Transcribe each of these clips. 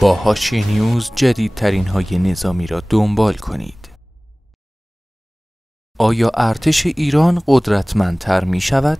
با هاشی نیوز جدیدترین های نظامی را دنبال کنید. آیا ارتش ایران قدرتمندتر می شود؟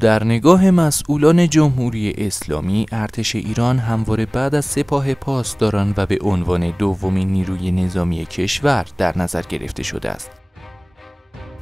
در نگاه مسئولان جمهوری اسلامی ارتش ایران همواره بعد از سپاه پاسداران و به عنوان دومین نیروی نظامی کشور در نظر گرفته شده است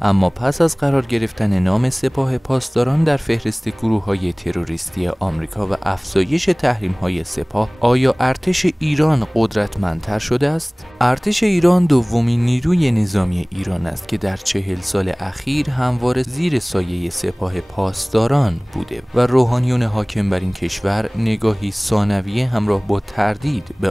اما پس از قرار گرفتن نام سپاه پاسداران در فهرست گروه های تروریستی آمریکا و افزایش تحریم های سپاه آیا ارتش ایران قدرتمندتر شده است؟ ارتش ایران دومین نیروی نظامی ایران است که در چهل سال اخیر همواره زیر سایه سپاه پاسداران بوده و روحانیون حاکم بر این کشور نگاهی ثانویه همراه با تردید به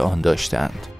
آن داشتند.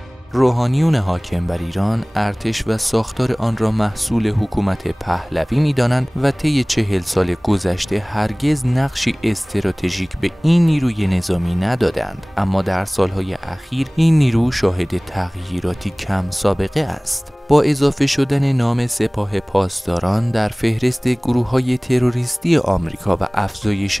روحانیون حاکم بر ایران ارتش و ساختار آن را محصول حکومت پهلوی می‌دانند و طی چهل سال گذشته هرگز نقشی استراتژیک به این نیروی نظامی ندادند. اما در سالهای اخیر این نیرو شاهد تغییراتی کم سابقه است. با اضافه شدن نام سپاه پاسداران در فهرست گروه های تروریستی آمریکا و افزایش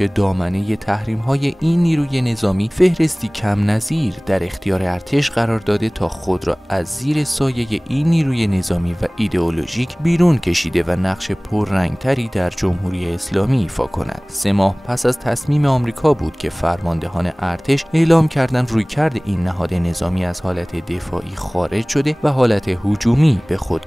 دامنه تحریم های این نیروی نظامی فهرستی کم نظیر در اختیار ارتش قرار داده تا خود را از زیر سایه این نیروی نظامی و ایدئولوژیک بیرون کشیده و نقش پررنگتری در جمهوری اسلامی ایفا کند. سه ماه پس از تصمیم آمریکا بود که فرماندهان ارتش اعلام کردند رویکرد این نهاد نظامی از حالت دفاعی خارج شده و حالت هجومی به خود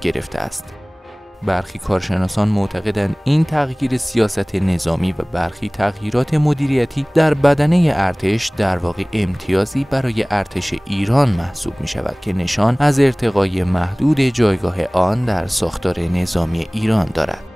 گرفته است. برخی کارشناسان معتقدند این تغییر سیاست نظامی و برخی تغییرات مدیریتی در بدنه ارتش در واقع امتیازی برای ارتش ایران محسوب می شود که نشان از ارتقای محدود جایگاه آن در ساختار نظامی ایران دارد.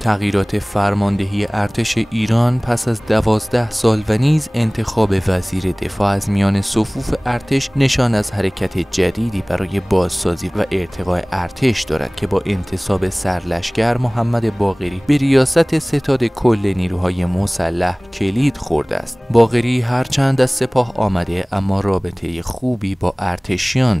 تغییرات فرماندهی ارتش ایران پس از دوازده سال و نیز انتخاب وزیر دفاع از میان صفوف ارتش نشان از حرکت جدیدی برای بازسازی و ارتقاء ارتش دارد که با انتصاب سرلشکر محمد باغری به ریاست ستاد کل نیروهای مسلح کلید خورده است. باغری هرچند از سپاه آمده اما رابطه خوبی با ارتشیان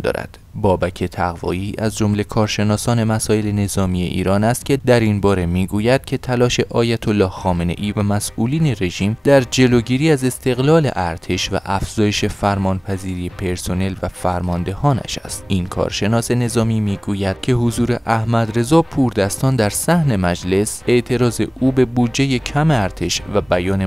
دارد. بابک تقوایی از جمله کارشناسان مسائل نظامی ایران است که در این باره می‌گوید که تلاش آیت الله خامنه ای و مسئولین رژیم در جلوگیری از استقلال ارتش و افزایش فرمانپذیری پرسنل و فرماندهانش است. این کارشناس نظامی می‌گوید که حضور احمد رضا پوردستان در صحن مجلس اعتراض او به بودجه کم ارتش و بیان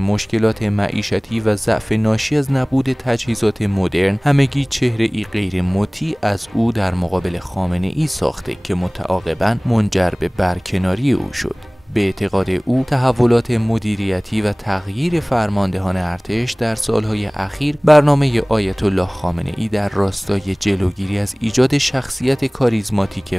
مشکلات معیشتی و ضعف ناشی از نبود تجهیزات مدرن همگی چهره ای غیر مطیع از او او در مقابل خامنه ای ساخته که متعاقبا منجر به برکناری او شد به اعتقاد او تحولات مدیریتی و تغییر فرماندهان ارتش در سالهای اخیر برنامه آیت الله خامنه ای در راستای جلوگیری از ایجاد شخصیت کاریزماتیک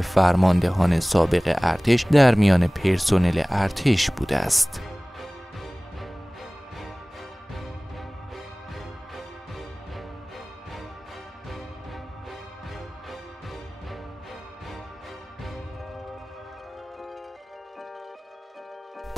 فرماندهان سابق ارتش در میان پرسنل ارتش بوده است.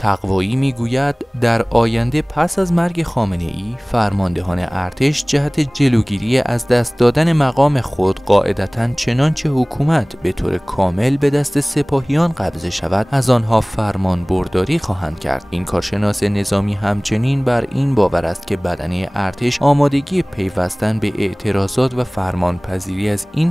تقوایی می‌گوید در آینده پس از مرگ خامنه ای فرماندهان ارتش جهت جلوگیری از دست دادن مقام خود قاعدتا چنانچه حکومت به طور کامل به دست سپاهیان قبضه شود از آنها فرمان برداری خواهند کرد. این کارشناس نظامی همچنین بر این باور است که بدنه ارتش آمادگی پیوستن به اعتراضات و فرمانپذیری از این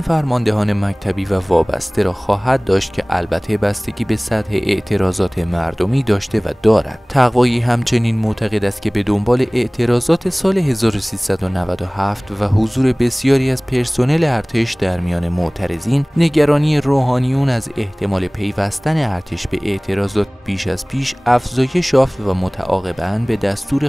فرماندهان مکتبی و وابسته را خواهد داشت که البته بستگی به سطح اعتراضات مردمی داشته و دارد. تقوایی همچنین معتقد است که به دنبال اعتراضات سال 1397 و حضور بسیاری از پرسنل ارتش در میان معترضین نگرانی روحانیون از احتمال پیوستن ارتش به اعتراضات بیش از پیش افزایش یافت و متعاقبا به دستور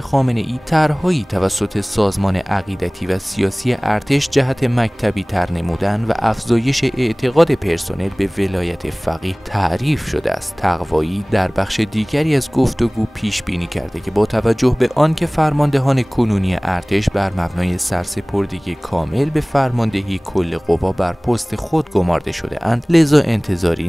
خامنه ای طرحهایی توسط سازمان عقیدتی و سیاسی ارتش جهت مکتبی تر نمودن و افزایش اعتقاد پرسنل به ولایت فقیه تعریف شده است. تقوایی در بخش دیگری از گفتگو پیش بینی کرده که با توجه به آنکه فرماندهان کنونی ارتش بر مبنای سرسپردگی کامل به فرماندهی کل قوا بر پست خود گمارده شده اند لذا انتظاری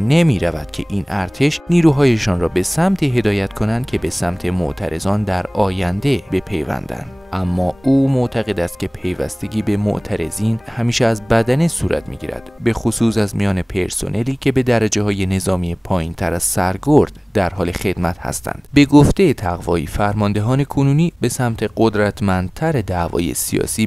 نمی رود که این ارتش نیروهایشان را به سمت هدایت کنند که به سمت معترضان در آینده بپیوندند. اما او معتقد است که پیوستگی به معترضین همیشه از بدنه صورت می‌گیرد به خصوص از میان پرسنلی که به درجه های نظامی پایین تر از سرگرد در حال خدمت هستند. به گفته تقوایی فرماندهان کنونی به سمت قدرتمندتر دعوای سیاسی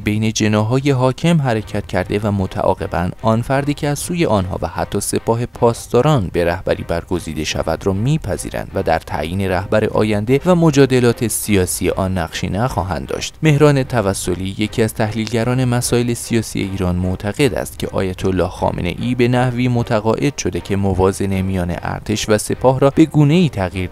بین جناهای حاکم حرکت کرده و متعاقبا آن فردی که از سوی آنها و حتی سپاه پاسداران به رهبری برگزیده شود را میپذیرند و در تعیین رهبر آینده و مجادلات سیاسی آن نقشی نخواهند داشت. مهران توسلی یکی از تحلیلگران مسائل سیاسی ایران معتقد است که آیت الله خامنه ای به نحوی متقاعد شده که موازنه میان ارتش و سپاه را به گونه ای تغییر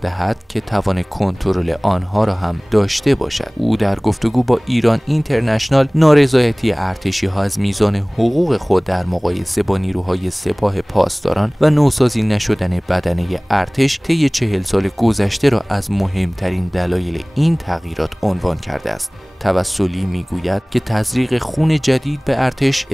دهد که توان کنترل آنها را هم داشته باشد. او در گفتگو با ایران اینترنشنال نارضایتی ارتشی ها از میزان حقوق خود در مقایسه با نیروهای سپاه پاسداران و نوسازی نشدن بدنه ارتش طی چهل سال گذشته را از مهمترین دلایل این تغییرات عنوان کرده است. توسلی می‌گوید که تزریق خون جدید به ارتش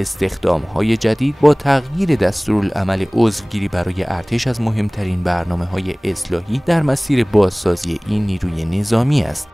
های جدید با تغییر دستورالعمل عضوگیری برای ارتش از مهمترین برنامه های اصلاحی در مسیر بازسازی این نیروی نظامی است.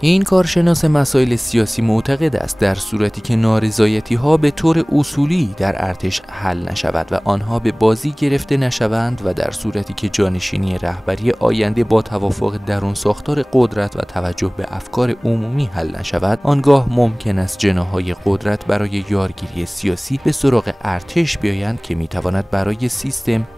این کارشناس مسائل سیاسی معتقد است در صورتی که نارضایتی ها به طور اصولی در ارتش حل نشود و آنها به بازی گرفته نشوند و در صورتی که جانشینی رهبری آینده با توافق درون ساختار قدرت و توجه به افکار عمومی حل نشود آنگاه ممکن است جناهای قدرت برای یارگیری سیاسی به سراغ ارتش بیایند که می‌تواند برای سیستم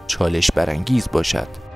چالش برانگیز باشد.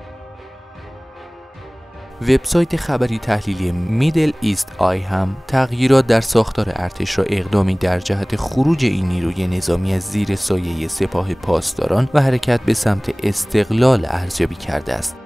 وبسایت خبری تحلیلی میدل ایست آی هم تغییرات در ساختار ارتش را اقدامی در جهت خروج این نیروی نظامی از زیر سایه سپاه پاسداران و حرکت به سمت استقلال ارزیابی کرده است.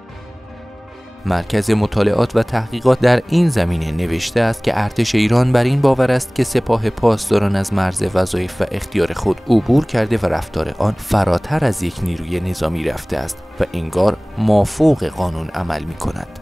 مرکز مطالعات و تحقیقات در این زمینه نوشته است که ارتش ایران بر این باور است که سپاه پاسداران از مرز وظایف و اختیار خود عبور کرده و رفتار آن فراتر از یک نیروی نظامی رفته است و انگار مافوق قانون عمل می کند.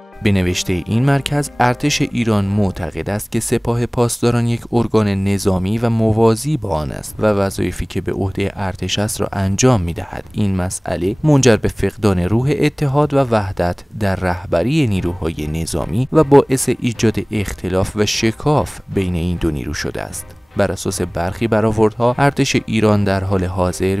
به نوشته این مرکز ارتش ایران معتقد است که سپاه پاسداران یک ارگان نظامی و موازی با آن است و وظایفی که به عهده ارتش است را انجام می دهد. این مسئله منجر به فقدان روح اتحاد و وحدت در رهبری نیروهای نظامی و باعث ایجاد اختلاف و شکاف بین این دو نیرو شده است. بر اساس برخی برآوردها ارتش ایران در حال حاضر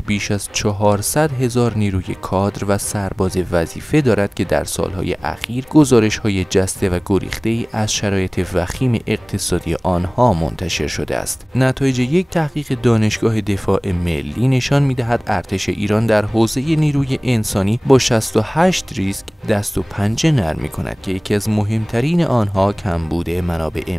بیش از 400 هزار نیروی کادر و سرباز وظیفه دارد که در سالهای اخیر گزارش های جسته و گریخته ای از شرایط وخیم اقتصادی آنها منتشر شده است. نتایج یک تحقیق دانشگاه دفاع ملی نشان می‌دهد ارتش ایران در حوزه نیروی انسانی با 68 ریسک دست و پنجه نرم می کند که یکی از مهمترین آنها کمبود منابع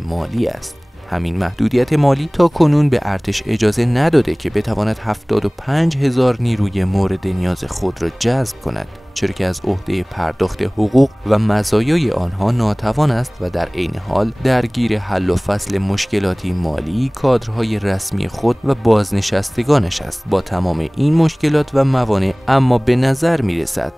مالی است. همین محدودیت مالی تا کنون به ارتش اجازه نداده که بتواند 75 هزار نیروی مورد نیاز خود را جذب کند. چرا که از عهده پرداخت حقوق و مزایای آنها ناتوان است و در عین حال درگیر حل و فصل مشکلاتی مالی کادرهای رسمی خود و بازنشستگانش است. با تمام این مشکلات و موانع اما به نظر می رسد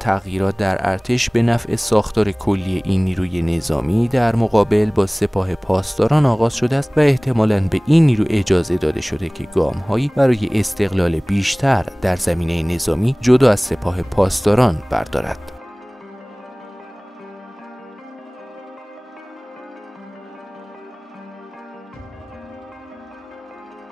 تغییرات در ارتش به نفع ساختار کلی این نیروی نظامی در مقابل با سپاه پاسداران آغاز شده است و احتمالا به این نیرو اجازه داده شده که گامهایی برای استقلال بیشتر در زمینه نظامی جدا از سپاه پاسداران بر بردارد